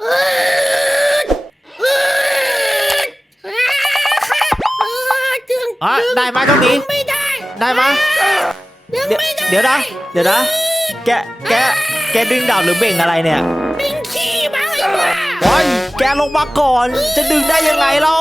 เออเอได้ไหมเจ้าหมีไม่ได้ได้ไหมดึงเดี๋ยวไม่ได้เดี๋ยวนะเดี๋ยวนะแกแกแกดึงดาบหรือเบ่งอะไรเนี่ยดึงขี้บ้างไอ้บ้าโอ้ยแกลงมาก่อนจะดึงได้ยังไงเล่า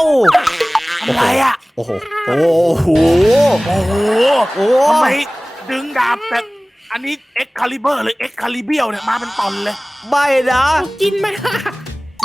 อะไรอะโอ้โหโอ้โหโอ้โหโอ้ทำไมดึงดาบแบบอันนี้เอ็กคาลิเบอร์หรือเอ็กคาลิเบียวเนี่ยมาเป็นตอนเลย ไม่นะเอากินไหมล่ะ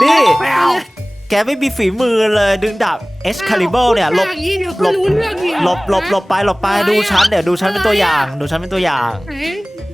นี่ ไม่เอาแกไม่มีฝีมือเลยดึงดาบ Excalibur เนี่ยหลบอย่างนี้เดี๋ยวหลก็บรู้เรื่องอีกหลบหลบหลบไปหลบไปอะไรดูฉันอะเดี๋ยวดูฉันเป็นตัวอย่าง ดูฉันเป็นตัวอย่าง ไหน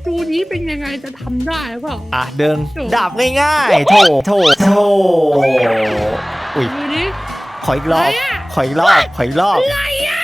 ดูนี้เป็นยังไงจะทำได้เปล่า อะดึงโถ่ ดาบง่ายๆ โถโถโถ อุ้ยดูนี้ ขออีกรอบ อะไรอะ ขออีกรอบ ขออีกรอบอะไรอะ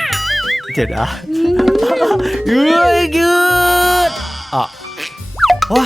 เดี๋ยวนะอืมยืดยืดอะว้า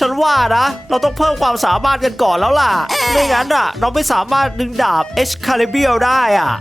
ฉันว่านะ เราต้องเพิ่มความสามารถกันก่อนแล้วล่ะ ไม่งั้นอะ เราไม่สามารถดึงดาบ Excalibur ได้อะ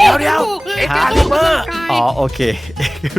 เดี๋ยวเดี๋ยวบอกลเอ็กคาลิเบอร์อ๋อ โอเค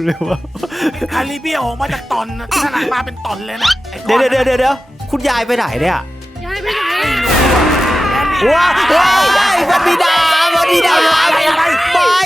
เรียกว่าคาลิเบียวออกมาจากตอนนะขนาดมาเป็นตอนเลยนะไอ้ก้เดี๋อยวนเดี๋ยวเดี๋ยวเดี๋ยวคุณยายไปไหนเนี่ยยายไปไหนอะว้าวว้าวว้าวมันมีดาบมันมีดาบอะไรอะไรไม่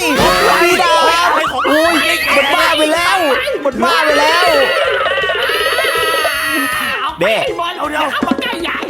มันมีดาบอุ้ยมันบ้าไปแล้วมันบ้าไปแล้ว เด็กไอ้บอลเดี๋ยวเดี๋ยวเอามาใกล้ยาย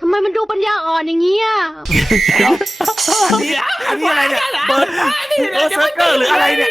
ทำไมมันดูปัญญาอ่อนอย่างนี้อะอันนี้อันนี้อะไรเนี่ยเบิร์ดเออร์เซอร์เกอร์หรืออะไรเนี่ย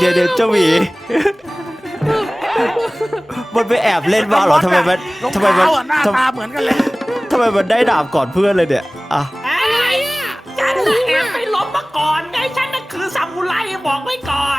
เดี๋ยวเดี๋ยวเจ้าหมีมันไปแอบเล่นมาเหรอทำไมมันรองทำไมมันเท้าอะหน้าทำตาเหมือนกันเลยทำไมมันได้ดาบก่อนเพื่อนเลยเนี่ยอะ บอกไว้ก่อน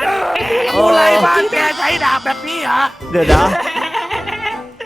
อะไรบ้านแกใช้ดาบแบบนี้เหรอเดี๋ยวนะ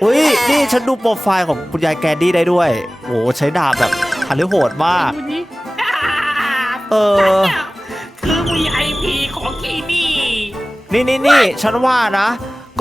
อุ้ยนี่ฉันดูโปรไฟล์ของคุณยายแกนดี้ได้ด้วยโอ้ใช้ดาบแบบหันหรือโหดมาก ดูนี้เออ คือ VIP ของที่นี่ นี่นี่นี่ฉันว่านะ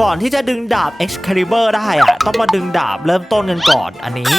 ก่อนที่จะดึงดาบ Excalibur ได้อะต้องมาดึงดาบเริ่มต้นกันก่อนอันนี้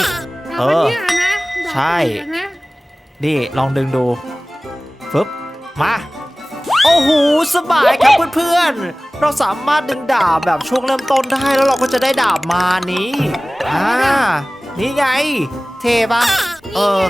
เออาไปเนี่ยนะใช่ดาบเนี่ยนะนี่ลองดึงดูฟึบมา โอ้โหสบายครับเพื่อนๆ เราสามารถดึงดาบแบบช่วงเริ่มต้นได้แล้วเราก็จะได้ดาบมานี้อ่านี่ไง เท่ปะเออ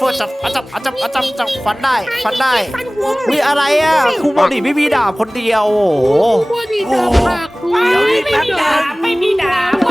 ฟดจับอะจับอะจับอะจับจับฟันได้ฟันได้ฟันหัวมีอะไรอะครูบอดีไม่มีดาบคนเดียว โอ้โหบัวดีดาบปากคุยเดี๋ยวนี้แป๊บดาบไม่มีดาบ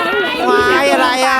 วายอะไรอะ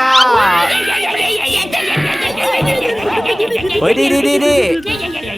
เฮ้ยดีดีดีดี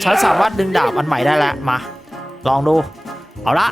ฉันสามารถดึงดาบอันใหม่ได้แล้วมา ลองดู เอาละ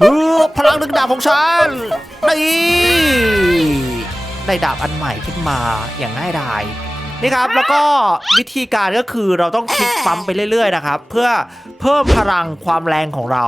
ฮึบพลังดึงดาบของฉันนี่ได้ดาบอันใหม่ขึ้นมาอย่างง่ายดายนี่ครับแล้วก็วิธีการก็คือเราต้องคลิกปั๊มไปเรื่อยๆนะครับ เพื่อเพิ่มพลังความแรงของเรา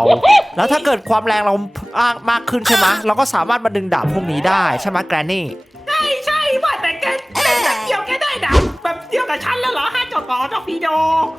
แล้วถ้าเกิดความแรงเรามากมากขึ้นใช่ไหมเราก็สามารถมาดึงดาบพวกนี้ได้ใช่ไหมแกรนนี่ใช่ใช่ว่าแต่แกเล่นแบบเดียวแกได้ดาบแบบเดียวกับฉันแล้วเหรอฮะเจ้าต่อเจ้าพีโด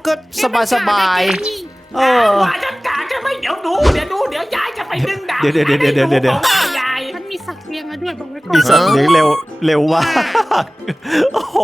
ก็สบายสบายๆ เออ ว่าฉันกาจะไม่เดี๋ยวดูเดี๋ยวดูเดี๋ยวยายจะไปดึงดาบเดี๋ยวเดี๋ยวเดี๋ยวเดี๋ยวเดี๋ยวเดี๋ยว ของว่ายายมันมีสัตว์เลี้ยงมาด้วยบอกไว้ก่อนมีสัตว์เลี้ยงเร็วเร็วมากโอ้โห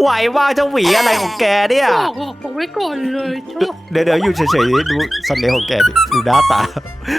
ไหวมากเจ้าหวีอะไรของแกเนี่ย บอกบอกบอกไว้ก่อนเลยโชคเดี๋ยวเดี๋ยวอยู่เฉยๆดูสัตว์เลี้ยงของแกดิดูหน้าตา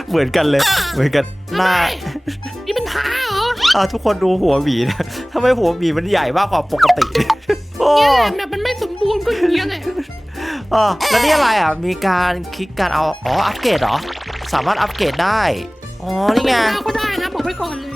เหมือนกันเลย เหมือนกันหน้านี่เป็นท้าเหรออะทุกคนดูหัวหวีนะทำไมหัวหวีมันใหญ่มากกว่าปกติ โอ้ เนี่ยแหละแบบมันไม่สมบูรณ์ก็อย่างเงี้ยแหละ อะแล้วนี่อะไรอะ มีการคลิกการเอา อ๋อ อัปเกรดเหรอ สามารถอัปเกรดได้ อ๋อ นี่ไงเอาก็ได้นะบอกไว้ก่อนเลย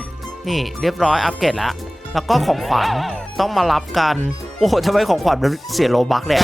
นี่เรียบร้อยอัปเกรดแล้ว แล้วก็ของขวัญต้องมารับกัน โอ้โหทำไมของขวัญมันเสียโลบักเนี่ย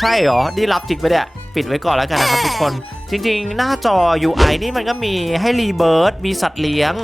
ใช่เหรอ นี่รับจริงไปะเนี่ย ปิดไว้ก่อนแล้วกันนะครับทุกคน จริง ๆ หน้าจอ UI นี่มันก็มีให้รีเบิร์ดมีสัตว์เลี้ยง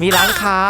มีร้านค้า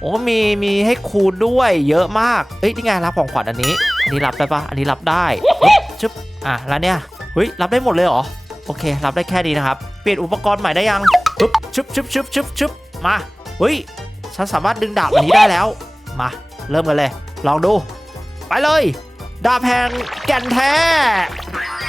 โอ้ มี มีให้คูณด้วย เยอะมาก เอ้ย นี่ไงรับของขวัญอันนี้ อันนี้รับได้ปะอันนี้รับได้ปึ๊บชึบอะแล้วเนี่ยเฮ้ยรับได้หมดเลยเหรอโอเค รับได้แค่นี้นะครับเปลี่ยนอุปกรณ์ใหม่ได้ยังปึ๊บชึบชึบชึบชึบชึบมาเฮ้ยฉันสามารถดึงดาบอันนี้ได้แล้วมาเริ่มกันเลย ลองดู ไปเลย ดาบแห่งแก่นแท้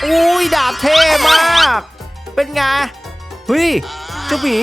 อุ้ยดาบเท่มาก เป็นไงเฮ้ยเจ้าหมี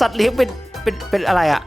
สัตว์เลี้ยงเป็นเป็นเป็นอะไรอะ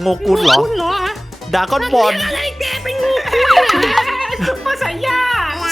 โงกุลเหรอคุณเหรอฮะดากอนบอลอะไรแกเป็นงูคุณ เหรอซุปเปอร์ไซย่า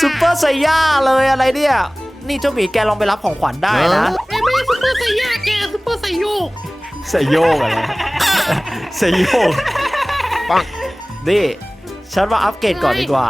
ซูเปอร์ไซย่าเลยอะไรเนี่ย นี่เจ้าหมีแกลองไปรับของขวัญได้นะแกไม่ใช่ซุปเปอร์ไซย่าแกซุปเปอร์ไซโยกใส่โยกอะไรใส่โยกปังนี่ฉันมาอัปเกรดก่อนดีกว่า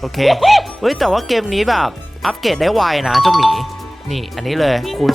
โอเค เฮ้ยแต่ว่าเกมนี้แบบ อัปเกรดได้ไวนะเจ้าหมี นี่อันนี้เลยคูณ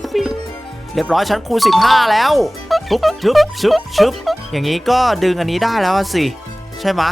15 เรียบร้อยฉันคูณ 15 แล้วปุ๊บชึบชึบชึบอย่างนี้ก็ดึงอันนี้ได้แล้วอะสิ ใช่ไหมะ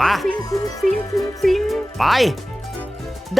มา ไป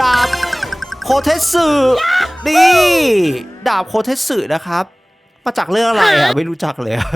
ดาบโคเทสึนี่ ดาบโคเทสึนะครับ มาจากเรื่องอะไรอะ ไม่รู้จักเลยอะ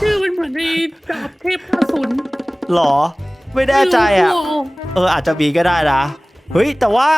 ชื่อมันเหมือนในดาบเทพอสูรหรอ ไม่แน่ใจอะไม่รู้เอออาจจะมีก็ได้นะ เฮ้ย แต่ว่า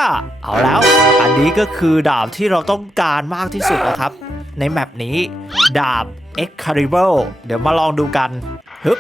เอาแล้ว อันนี้ก็คือดาบที่เราต้องการมากที่สุดนะครับ ในแมปนี้ ดาบ Excalibur เดี๋ยวมาลองดูกันฮึบ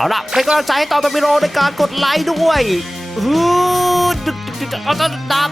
เอาล่ะเป็นกำลังใจให้ต่อตามิโรในการกดไลค์ด้วยฮึดดึกดึกดึกเอาตาดาบ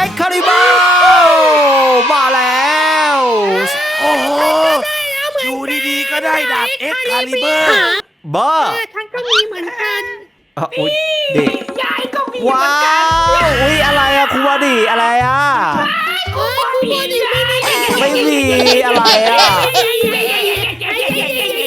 Excalibur มาแล้วโอ้โหอยู่ดีๆก็ได้ดาบเอ็กคาลิเบอร์บ้าแต่ฉันก็มีเหมือนกันอะอุ๊ยดิยายก็มีเหมืว้าอนกันวอุ้ยอะไรอะครูวาดิอะไรอะโอ้ยกูบอดีไม่มีไม่มีอะไรอะ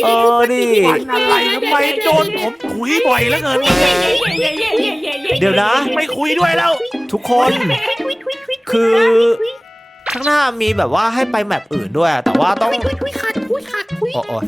เออดิวันอะไรทำไมโดนผมคุยบ่อยแล้วเกินวันนี้เดี๋ยวนะ ไม่คุยด้วยแล้ว ทุกคน คือข้างหน้ามีแบบว่าให้ไปแมปอื่นด้วย แต่ว่าต้องคุยคุยขัดคุยขัดคุยโอ้โอย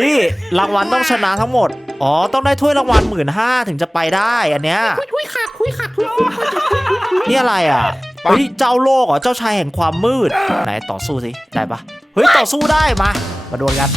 นี่รางวัลต้องชนะทั้งหมด อ๋อ ต้องได้ถ้วยรางวัลหมื่นห้าถึงจะไปได้อันเนี้ยคุยคุยขัดคุยขัดคุยคุยขัดนี่อะไรอะเฮ้ยเจ้าโลกเหรอเจ้าชายแห่งความมืด ไหนต่อสู้สิ ได้ปะเฮ้ย ต่อสู้ได้มา มาดวลกัน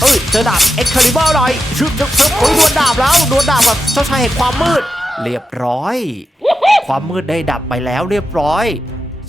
เฮ้ยเจอดาบเอ็กคาลิเบอร์หน่อยชึบชึบชึบเฮ้ยดวลดาบแล้วดวลดาบกับเจ้าชายแห่งความมืด เรียบร้อย ความมืดได้ดับไปแล้วเรียบร้อย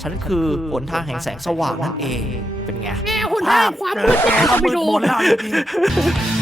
ฉันคือหนทางแห่งแสงสว่างนั่นเอง เป็นไงแกหุ่นภาได้พความเจมือดแกแกก็ก็มืไม่ดโดหมดนแล้วจริง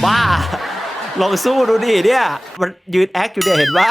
บ้า ลองสู้ดูดิเนี่ย มันยืนแอคอยู่เนี่ยเห็นปะ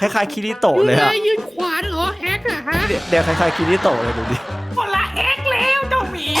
คล้ายๆคิริโตะยืเลยนอะได้ยืนขวานเหรอแฮกอะฮะเดี๋ยวเดี๋ยวคล้ายๆคิริโตะเลยดูดิคนละเอ็กแล้วเจ้าหมีเ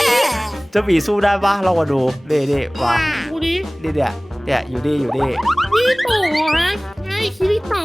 จะมีสู้ได้ปะเรามาดูเด่เด่มา ดูดินี่เนี่ยเนี่ยอยู่นี่อยู่นี่นี่โตฮะไงคิริเต่า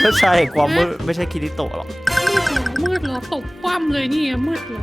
เจ้าชายแห่งความมืดไม่ใช่คิริโตะหรอกมืดเหรอมืดเหรอตบคว่ำเลยนี่มืดเหรอ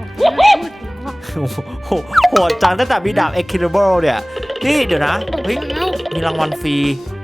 มืดเหรอโอ้โหโหดจังตั้งแต่มีดาบเอ็กคิริเบิลเนี่ยนี่เดี๋ยวนะเฮ้ยแล้วมีรางวัลฟรี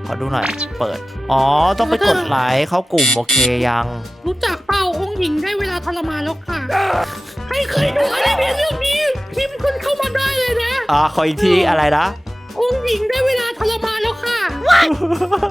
ขอดูหน่อย เปิด อ๋อ ต้องไปกดไลค์เข้ากลุ่มโอเคยัง รู้จักเป้าองค์หญิงได้เวลาทรมานแล้วค่ะใครเคยดูอะไรในเรื่องนี้พิมพ์ขึ้นเข้ามาได้เลยนะ อ่าขออีกทีอะไรนะ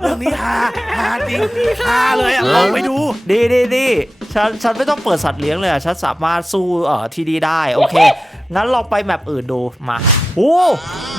เรื่องนี้ฮาฮาจริงฮาเลยอะลองไปดู ดีดีดีฉันฉันไม่ต้องเปิดสัตว์เลี้ยงเลยอะฉันสามารถสู้เอ่อที่ดีได้ โอเค งั้นลองไปแมปอื่นดูมาโอ้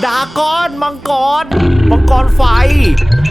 ดากอนมังกรมังกรไฟ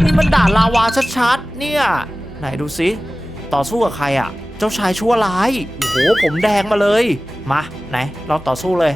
นี่มันด่านลาวาชัดๆเนี่ย ไหนดูสิต่อสู้กับใครอะ เจ้าชายชั่วร้ายโอ้โหผมแดงมาเลย มาไหนลองต่อสู้เลย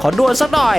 ขอดวลสักหน่อย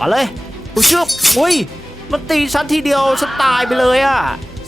มาเลยอุ้ยชึบอุ้ย มันตีฉันทีเดียวฉันตายไปเลยอะ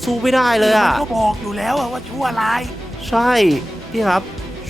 สู้ไม่ได้เลยอะมันก็บอกอยู่แล้วอะว่าชั่วร้าย ใช่พี่ครับ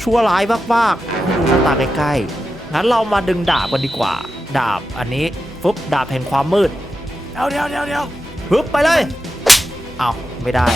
ชั่วร้ายมากๆให้ดูหน้าตาใกล้ๆงั้นเรามาดึงดาบกันดีกว่า ดาบอันนี้ฟึบดาบแห่งความมืดเดี๋ยวเดี๋ยวเดี๋ยวเดี๋ยวฟึบไปเลยเอาไม่ได้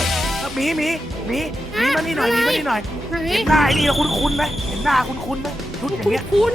หมีหมีหมีหมีมานี่หน่อยหมีมานี่หน่อยไหนเห็นหน้าไอ้นี่คุ้นคุ้นๆไหมเห็นหน้าคุ้นคุ้นๆไหมชุดอย่างคุณเงี้ยคุณ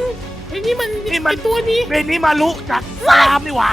ไอ้นี่มันนี่มันไอ้ตัวนี้เรนนี้มาลุจากสลามนี่หว่า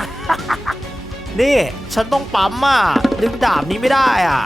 นี่ฉันต้องปั๊มอะดึงดาบนี้ไม่ได้อะ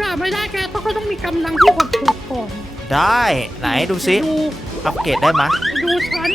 ด่าไม่ได้แกต้องเขาต้องมีกำลังที่กดถูกก่อนได้ไหนดูซิดูอัปเกรดได้ไหมยดูฉัน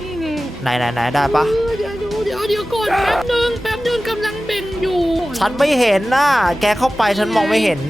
นี่ไงไหนไหนไหนได้ปะเออเดี๋ยวดูเดี๋ยวเดี๋ยวก่อนแป๊บนึงแป๊บนึงกำลังเบ่งอยู่ฉันไม่เห็นน่ะแกเข้าไปฉันมองไม่เห็น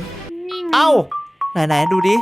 นี่ไงเอ้า ไหนไหนดูดิ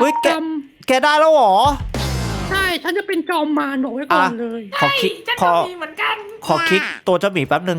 เฮ้ยแก ดับจแกได้แล้วเหรอำใช่ฉันจะเป็นจอมมารบอกไว้ก่อนอะ เลย ขอคลิกฉันขก็อมีเหมือนกันขอคลิกตัวเจ้าหมีแป๊บหนึ่ง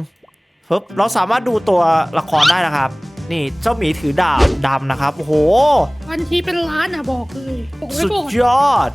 ปึ๊บเราสามารถดูตัวละครได้นะครับ นี่เจ้าหมีถือดาบดำนะครับ โอ้โห วันทีเป็นล้านอะบอกเลยบอกไว้สุดก่อนยอด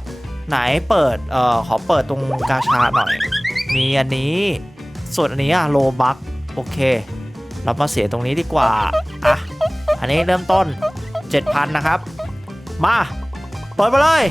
ไหนเปิด เอ่อ ขอเปิดตรงกาชาหน่อย มีอันนี้ ส่วนอันนี้อะโลบักโอเค เรามาเสียตรงนี้ดีกว่า อะ อันนี้เริ่มต้น 7,000 นะครับ มา เปิดมาเลย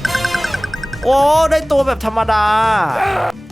โอ้ ได้ตัวแบบธรรมดา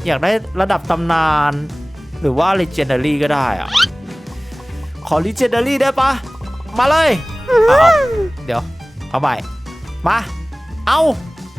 อยากได้ระดับตำนาน หรือว่า Legendary ก็ได้อะขอ Legendary ได้ปะมาเลยเอาเอาเดี๋ยวเอาใหม่มา เอา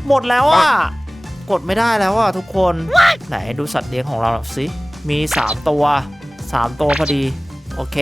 หมดแล้วอะ กดไม่ได้แล้วอะทุกคน ไหนดูสัตว์เลี้ยงของเราหน่อยสิ มี 3 ตัว 3 ตัวพอดี โอเค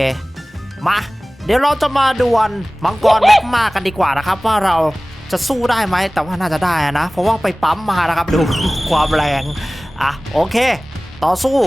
มา เดี๋ยวเราจะมาดวลมังกรแมกมากันดีกว่านะครับ ว่าเราจะสู้ได้ไหม แต่ว่าน่าจะได้นะ เพราะว่าไปปั๊มมานะครับ ดูความแรง อะ โอเค ต่อสู้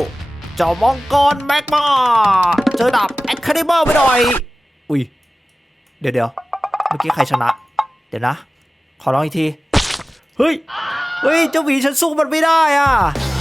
เจ้ามังกรแมกมาเจอดับแอคคาเดเบิลไปหน่อย อุ้ย เดี๋ยวเดี๋ยวเมื่อกี้ใครชนะ เดี๋ยวนะ ขอลองอีกที เฮ้ย เฮ้ย เจ้าหวีฉันสู้มันไม่ได้อะ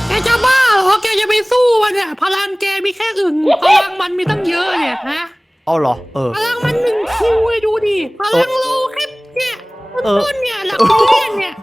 แกจะบ้าเหรอแกจะไปสู้มันเนี่ย พลังแกมีแค่อึ่งพลังมันมีตั้งเยอะเนี่ยฮะเอาเหรอ เออ พลังมันหนึ่งคิวเลยดูดิพลังโลแค่เนี่ยเออต้นๆเนี่ยหลักเลียนเนี่ย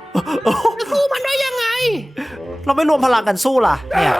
จะสู้มันได้ยังไง เราไม่รวมพลังกันสู้ล่ะเนี่ย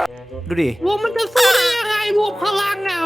ดูดิรวมมันจะสู้ได้ยังไงรวมพลังอะ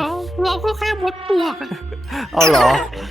เราก็แค่มดปลวกอะเอาเหรอ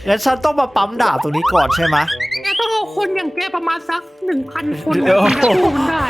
งั้นฉันต้องมาปั๊มดาบตรงนี้ก่อนใช่ไหมแกต้องเอาคนอย่างแกประมาณสักหนึ่งพันคนเดี๋ยวถึงจะสู้มันได้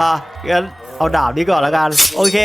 อะ งั้นเอาดาบนี้ก่อนแล้วกัน โอเค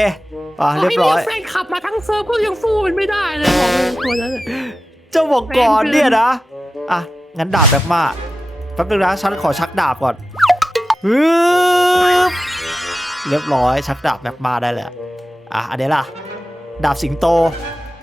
อะเรียบร้อยไแฟนขับมาทั้งเซิร์ฟก็ยังสู้มันไม่ได้เลยบอกเลยตัวนั้นอะ เจ้าบอกก่อนเนี่ยนะ อะ งั้นดาบแบบมาแป๊บนึงนะฉันขอชักดาบก่อนฮึบ เรียบร้อย ชักดาบแบบมาได้เลยอะอะอันนี้ล่ะ ดาบสิงโต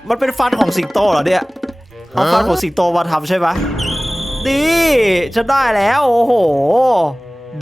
มันเป็นฟันของสิงโตเหรอเนี่ยเอาฟันของสิงโตมาทำใช่ไหมนี่ฉันได้แล้วโอ้โห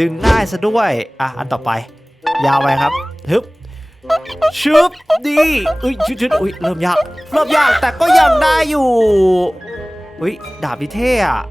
ดึงง่ายซะด้วย อะ อันต่อไป ยาวไปครับฮึบชึบดีอุ้ยชุดชุดอุ้ยเริ่มยากเริ่มยากแต่ก็ยังได้อยู่อุ้ยดาบนิเท่อะ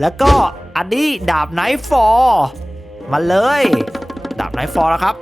แล้วก็อันนี้ดาบไนท์ฟอร์มาเลย ดาบไนท์ฟอร์แล้วครับ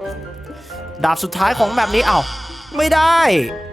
ดาบสุดท้ายของแบบนี้เอ้าไม่ได้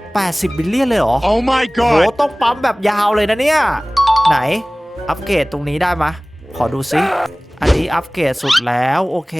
80บิลเลียนเลยเหรอ Oh my โห god ต้องปั๊มแบบยาวเลยนะเนี่ย ไหน อัปเกรดตรงนี้ได้ไหมะ ขอดูซิอันนี้อัปเกรดสุดแล้วโอเค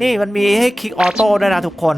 นี่มันมีให้คลิกออโต้ด้วยนะทุกคน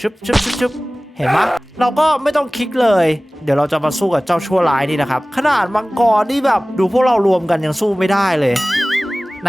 ชึบชึบชึบชึบเห็นไหมะ เราก็ไม่ต้องคลิกเลย เดี๋ยวเราจะมาสู้กับเจ้าชั่วร้ายนี่นะครับ ขนาดมังกรนี่แบบดูพวกเรารวมกันยังสู้ไม่ได้เลย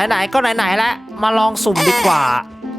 ไหนๆก็ไหนๆแล้วมาลองสุ่มดีกว่า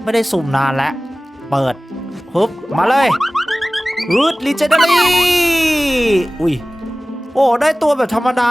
ไม่ได้สุ่มนานแล้ว เปิดฮึบมาเลยรูดลีเจนดารีอุ้ยโอ้ได้ตัวแบบธรรมดา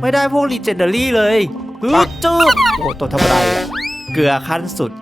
ไม่ได้พวกลีเจนดารี่เลยฮึดจืบโอ้ตัวธรรมดาอีกแล้วเกลือขั้นสุด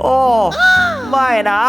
โอ้ไม่นะ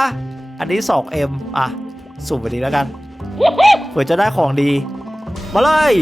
อันนี้ 2M อะ สุ่มไปดีแล้วกันเผื่อจะได้ของดี มาเลย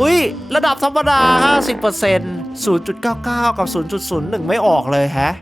อุ้ย ระดับธรรมดา 50% 0.99 กับ 0.01 ไม่ออกเลยแฮะ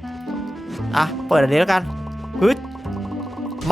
อะ เปิดอันนี้แล้วกันฮึด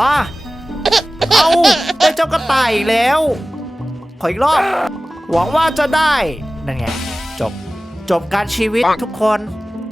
มา เอาได้เจ้ากระต่ายอีกแล้ว ขออีกรอบ หวังว่าจะได้ นั่นไง จบ จบการชีวิตทุกคน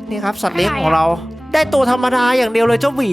นี่ครับ สัตว์เลี้ยงของเรา ได้ตัวธรรมดาอย่างเดียวเลยเจ้าหวี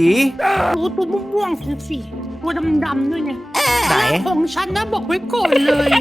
ตัวตัวม่วงๆสิสิตัวดำๆด้วยเนี่ยไหน ของฉันนะบอกไว้ก่อนเลย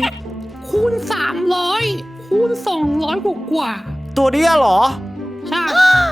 คูณสามร้อยคูณสองร้อยกว่าตัวเนี้ยเหรอ ๆใช่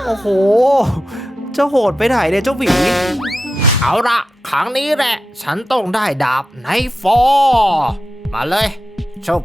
โอ้โห เจ้าโหดไปไหนเนี่ยเจ้าหวีเอาละครั้งนี้แหละ ฉันต้องได้ดาบไนฟอร์มาเลยชบ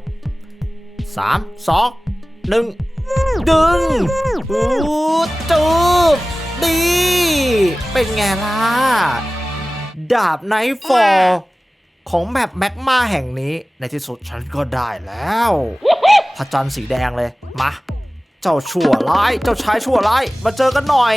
สามสองหนึ่งดึงอูจูบดีเป็นไงล่ะ ดาบไนฟอร์ของแมปแมกมาแห่งนี้ ในที่สุดฉันก็ได้แล้วพระจันทร์สีแดงเลย มา เจ้าชั่วร้าย เจ้าชายชั่วร้าย มาเจอกันหน่อย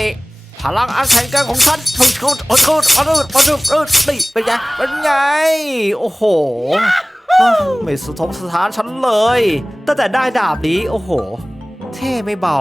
พลังอันแข็งแกร่งของฉันเขาเขาเขาเขาเขาเขาเขานี่เป็นไงเป็นไง โอ้โหไม่สะทกสถานฉันเลย ตั้งแต่ได้ดาบนี้ โอ้โห เท่ไม่เบา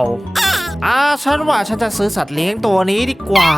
อ่าฉันว่าฉันจะซื้อสัตว์เลี้ยงตัวนี้ดีกว่า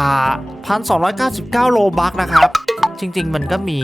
1,299 โลบักนะครับ จริง ๆ มันก็มี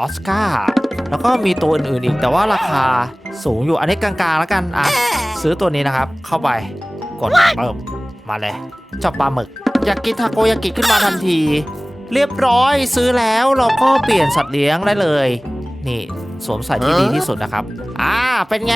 ออสการ์แล้วก็มีตัวอื่น ๆ อีก แต่ว่าราคาสูงอยู่อันนี้กลาง ๆ แล้วกัน อะ ซื้อตัวนี้นะครับ เข้าไป กดเปิม มาเลยเจับปลาหมึก อยากกินทาโกยากิขึ้นมาทันที เรียบร้อยซื้อแล้วเราก็เปลี่ยนสัตว์เลี้ยงได้เลย นี่สวมใส่ที่ดีที่สุดนะครับ อ่า เป็นไง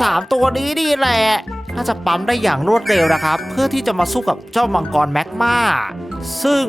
สามตัวนี้ดีแหละ น่าจะปั๊มได้อย่างรวดเร็วนะครับ เพื่อที่จะมาสู้กับเจ้ามังกรแม็กมาซึ่ง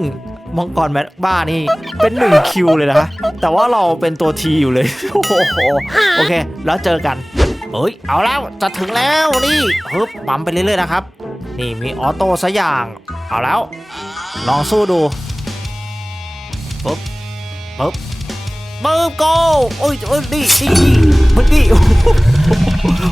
มังกรแม็กมานี่เป็นหนึ่งคิวเลยนะคะแต่ว่าเราเป็นตัวทีอยู่เลย โอ้โห โอเค แล้วเจอกัน เฮ้ย เอาแล้ว จะถึงแล้วนี่ฮึบปั๊มไปเรื่อยๆนะครับ นี่มีออโต้ซะอย่าง เอาแล้ว ลองสู้ดูปึ๊บปึ๊บปึ๊บโก้โอ้ยเอ้ยนี่นี่มันนี่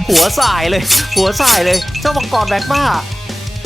หัวสายเลย หัวสายเลย เจ้ามังกรแบ็กมา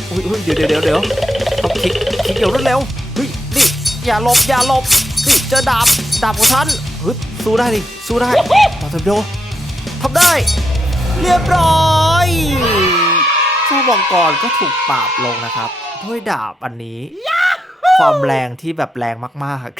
อุ้ยอุ้ยเดี๋ยวเดี๋ยวเดี๋ยวเดี๋ยวต้องคลิกคิกเดี๋ยวรวดเร็วเฮ้ยนี่อย่าหลบอย่าหลบนี่เจอดาบดาบของฉันฮึบสู้ได้ดิสู้ได้ต่อเทอร์โดทำได้ เรียบร้อย สู้มังกรก็ถูกปราบลงนะครับ ด้วยดาบอันนี้ ความแรงที่แบบแรงมากๆ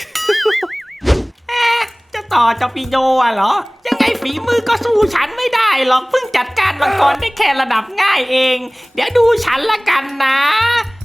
จะต่อจอปีโดอะเหรอ ยังไงฝีมือก็สู้ฉันไม่ได้หรอกเพิ่งจัดการมังกรได้แค่ระดับง่ายเอง เดี๋ยวดูฉันละกันนะ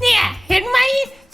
เนี่ยเห็นไหม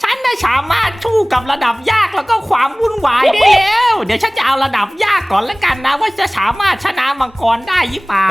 ฉันน่ะสามารถสู้กับระดับยากแล้วก็ความวุ่นวายได้แล้ว เดี๋ยวฉันจะเอาระดับยากก่อนละกันนะ ว่าจะสามารถชนะมังกรได้หรือเปล่า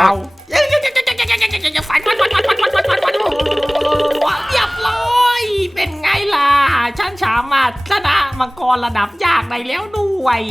ฟันฟันฟันฟันฟันฟันฟันฟันฟันเรียบร้อย เป็นไงล่ะ ฉันสามารถชนะมังกรระดับยากได้แล้วด้วย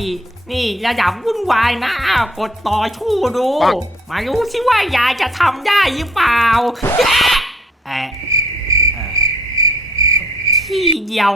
นี่ระดับวุ่นวายนะ กดต่อชู่ดู มาดูสิว่ายายจะทำได้หรือเปล่าแอะที่เดียว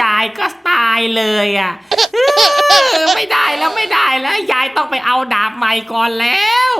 ยายก็ตายเลยอะไม่ได้แล้วไม่ได้แล้ว ยายต้องไปเอาดาบใหม่ก่อนแล้ว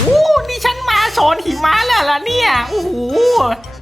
อู้นี่ฉันมาโซนหิมะแล้วล่ะเนี่ยโอ้โห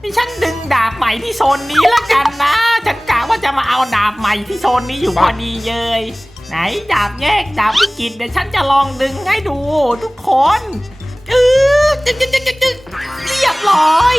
นี่ฉันดึงดาบใหม่ที่โซนนี้ละกันนะฉันกะว่าจะมาเอาดาบใหม่ที่โซนนี้อยู่พอดีเลย ไหนดาบแยกดาบวิกิตเดี๋ยวฉันจะลองดึงให้ดู ทุกคนเออจึ๊กจึ๊กจึ๊กจึ๊กจึ๊กเรียบร้อย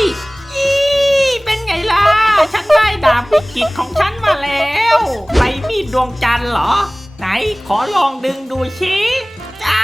ยี่เป็นไงล่ะ ฉันได้ดาบวิกิตของฉันมาแล้วใบมีดดวงจันทร์เหรอ ไหนขอลองดึงดูชิจ้า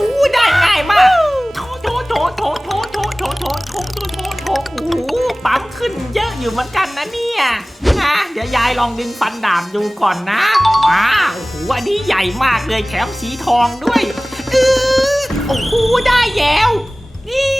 อู้ได้ง่ายมากโถโถโถโถโถโถโถโถโถโถโถโถโอ้โหปั๊มขึ้นเยอะอยู่เหมือนกันนะเนี่ยนะเดี๋ยวยายลองดึงฟันดาบดูก่อนนะมาโอ้โหอันนี้ใหญ่มากเลยแถมสีทองด้วยเออโอ้โหได้แล้วนี่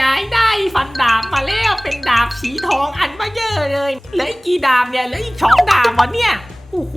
ยายได้ฟันดาบมาแล้วเป็นดาบสีทองอันมาเยอะเลยเหลืออีกกี่ดาบเนี่ยเหลืออีกสองดาบวะเนี่ยโอ้โห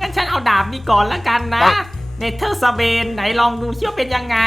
งั้นฉันเอาดาบนี้ก่อนละกันนะ เนเธอร์สเบนไหนลองดูเชี่ยวเป็นยังไง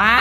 มา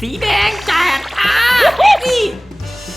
สีแดงแจัดอะนี่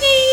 นี่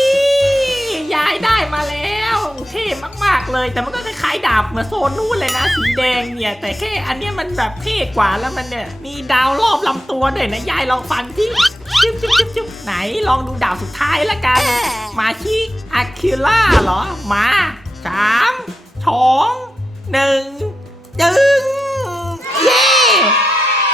ยายได้มาแล้วเท่มากๆเลย แต่มันก็คล้ายๆดาบเหมือนโซนนู้นเลยนะ สีแดงเนี่ย แต่แค่อันเนี้ยมันแบบเท่กว่าแล้วมันเนี่ย มีดาวรอบลำตัวด้วยนะยายลองฟันที่จุ๊บจุ๊บจุ๊บจุ๊บไหนลองดูดาวสุดท้ายละกัน มาชิอะคิล่าเหรอ มาสามสองหนึ่งจึง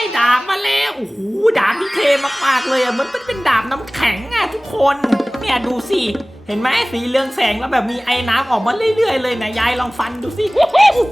ด้ดาบมาแล้วโอ้โหดาบที่เทมากๆเลยอะมันเป็นดาบน้ำแข็งอะทุกคนเนี่ยดูสิเห็นไหมสีเรืองแสงแล้วแบบมีไอ้น้ำออกมาเรื่อยๆเลยนะยายลองฟันดูสิโอ้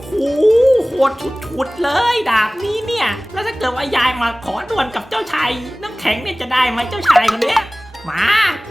โหโหดชุดๆเลยดาบนี้เนี่ย แล้วถ้าเกิดว่ายายมาขอดวลกับเจ้าชายน้ำแข็งเนี่ยจะได้ไหมเจ้าชายคนเนี้ยมา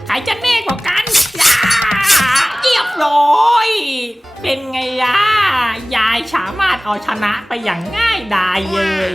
ใครจะแน่กว่ากันยาเรียบร้อย เป็นไงล่ะยายสามารถเอาชนะไปอย่างง่ายดายเลย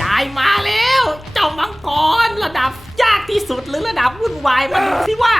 ยายมาแล้ว เจ้ามังกรระดับยากที่สุดหรือระดับวุ่นวายมาดูสิว่า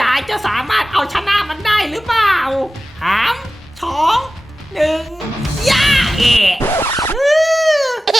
ยายจะสามารถเอาชนะมันได้หรือเปล่าสามสองหนึ่งย่าเอะ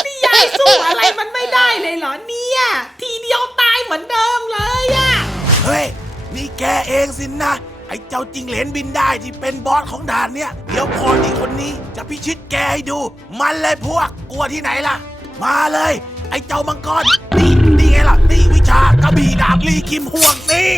นี่ยายสู้อะไรมันไม่ได้เลยเหรอเนี่ย ทีเดียวตายเหมือนเดิมเลยอะเฮ้ย นี่แกเองสินะไอ้เจ้าจิงเหลนบินได้ที่เป็นบอสของด่านเนี่ย เดี๋ยวพอนี่คนนี้จะพิชิตแกให้ดู มันเลยพวกกลัวที่ไหนล่ะ มาเลย ไอ้เจ้ามังกร นี่นี่ไงล่ะ นี่วิชากระบี่ดาบลีคิมห่วงนี่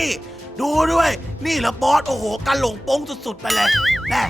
ดูด้วย นี่เหรอบอส โอ้โหกันหลงโป้งสุดๆไปเลยแน่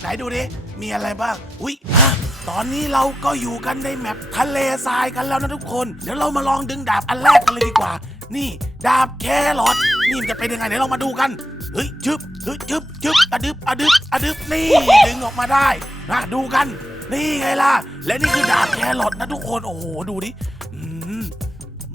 ไหนดูดิ มีอะไรบ้าง อุ๊ยฮะตอนนี้เราก็อยู่กันในแมปทะเลทรายกันแล้วนะทุกคน เดี๋ยวเรามาลองดึงดาบอันแรกกันเลยดีกว่า นี่ ดาบแครอทนี่มันจะเป็นยังไงเดี๋ยวเรามาดูกัน เฮ้ยชึบเฮ้ยชึบชึบอะดึบอะดึบอะดึบนี่ ดึงออกมาได้นะดูกัน นี่ไงล่ะ และนี่คือดาบแครอทนะทุกคน โอ้โห ดูดิ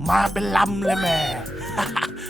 มาเป็นลำเลยแม่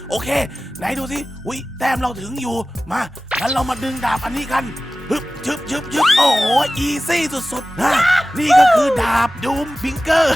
โอเค ไหนดูสิอุ้ยแต้มเราถึงอยู่ มางั้นเรามาดึงดาบอันนี้กันฮึบชึบชึบชึบโอ้โห อีซี่สุดๆนะนี่ก็คือดาบดูมฟิงเกอร์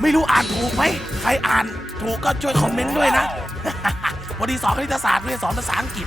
ไม่รู้อ่านถูกไหม ใครอ่านถูกก็ช่วยคอมเมนต์ด้วยนะพอดีสอนคณิตศาสตร์ไม่ได้สอนภาษาอังกฤษ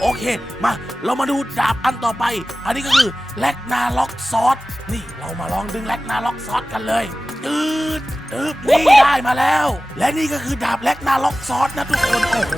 โอเค มา เรามาดูดาบอันต่อไป อันนี้ก็คือแลกนาล็อกซอส นี่เรามาลองดึงแลกนาล็อกซอสกันเลยตืดตืดนี่ได้มาแล้ว และนี่ก็คือดาบแลกนาล็อกซอสนะทุกคนโอ้โห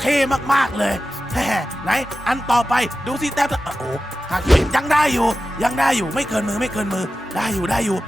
เท่มากๆเลยแหมไหนอันต่อไปดูสิแต้มโอ้โหหาสิบเอ็ดยังได้อยู่ ยังได้อยู่ไม่เกินมือไม่เกินมือได้อยู่ได้อยู่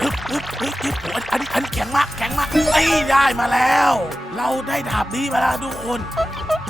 ฮึบฮึบฮึบฮึบโอ้อันอันนี้อันนี้แข็งมากแข็งมากไอ้ได้มาแล้ว เราได้ดาบนี้มาแล้วทุกคน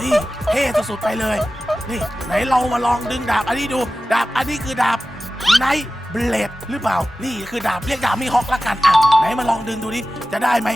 นี่เท่สุดๆไปเลย นี่ไหนเรามาลองดึงดาบอันนี้ดู ดาบอันนี้คือดาบ ไนเบลดหรือเปล่า นี่คือดาบเรียกดาบมีฮอกละกันอะไหนมาลองดึงดูดิ จะได้ไหม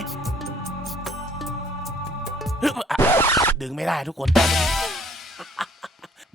ดึงไม่ได้ทุกคน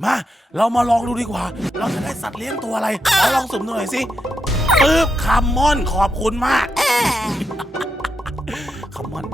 มา เรามาลองดูดีกว่า เราจะได้สัตว์เลี้ยงตัวอะไรขอลองสุ่มหน่อยสิปึ๊บคัมมอนขอบคุณมากคัมมอน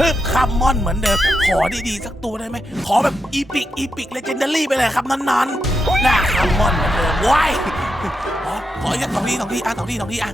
ฮึบคัมมอนเหมือนเดิม ขอดีๆ สักตัวได้ไหม ขอแบบอีพิกอีพิกเลเจนดารี่ไปเลยครับนั้นๆหน้าคัมมอนเหมือนเดิมว้าย ขอขออีกสักสองทีสองทีอะสองทีสองทีอะ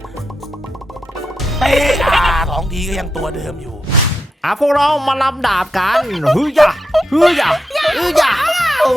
เป๊ะอะสองทีก็ยังตัวเดิมอยู่ อะพวกเรามาลำดาบกันฮือยะฮือยะฮือยะโอ้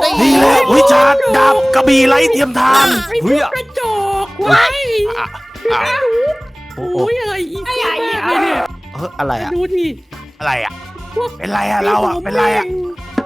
ได้นี่แหละวิชาดาบกระบี่ไร้เทียมทาน ไอ้พวกกระจอกไว้อะไม่อะรู้โอ้โหโอ้ยอะไรอีกมากเลยเนี่ยเฮ้ยอะไรอะดูดิอะไรอะ พวกเป็นไรอะเราอะ เป็นไรอะ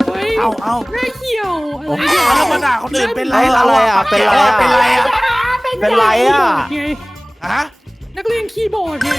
เฮ้ยเอาเอาหน้าเหี่ยวอะไรเอาเนี่ยแล้วมาด่าคนอื่นเป็นไรเอ้ยเราอะไรอะ เป็นไรอะ เป็นไรอะเป็นไรอะไงฮะนักเรียนคีย์บอร์ดไง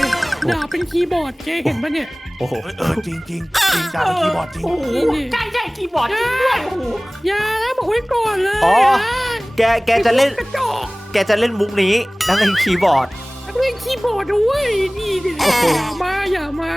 ด่าเป็นคีย์บอร์ดแกเห็นปะเนี่ย โอ้โห เออเออจริงจริงจริงจ้าคีย์บอร์ดจริง โอ้โหใช่ใช่คีย์บอร์ดจริงด้วยโอ้โหอย่านะบอกไว้ก่อนเลยอ๋อ นะแกแกจะเล่นไอ้พวกกระจอกแกจะเล่นมุกนี้นักเล่นคีย์บอร์ด นักเรียนคีย์บอร์ดด้วยนี่เดี๋ยวโอ้โห อย่ามาอย่ามา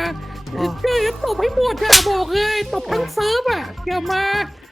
โอ้เจอตบให้หมดอะบอกเลยตบทั้งเซิร์ฟอะอย่ามา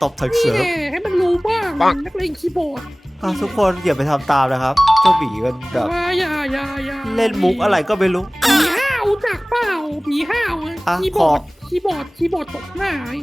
ตบทั้งนี่เสือแน่ให้มันรู้บ้างนักเรียนคีย์บอร์ด อะทุกคนอย่าไปทำตามนะครับเจ้าหมีมันแบบว่าอย่าอย่าอย่าเล่นมุกอะไรก็ไม่รู้ ผีห้าวจากเปล่าผีห้าวอะคีย์บอร์ดขอ คีย์บอร์ดคีย์บอร์ดตบหน้าไอ้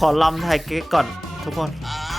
ขอลำไทยเก๊กก่อน ทุกคน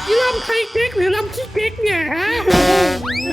นี่ลำไทยเก๊กหรือลำขี้เก๊กเนี่ยฮะโอ้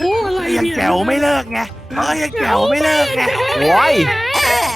โหอะไรยังเนี่ยแจ๋วไม่เลิกไงเออยังแจ๋วไม่เลิกไงโอ้ย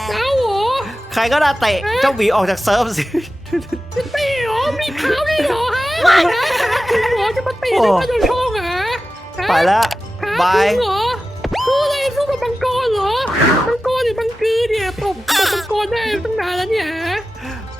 เจ้าเหรอใครก็ได้เตะเจ้าหมีออกจากเซิร์ฟสิ จะเตะเหรอมีเท้าด้วยเหรอฮะฮะจริงเหรอจะมาเตะได้มาโดนช่องเหรอฮะ ไปแล้วฮะบายจริงเหรอสู้อะไรสู้กับมังกรเหรอมังกรหรือมังกือเนี่ยตบตบมังกรได้ตั้งนานแล้วเนี่ยฮะ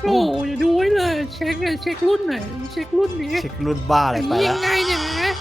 โอ้อย่าดูไว้เลยเช็คเลยเช็ครุ่นหน่อยเช็ครุ่นนี้เช็ครุ่นบ้าอะไรไปยัแล้วงไงเนี่ยฮะ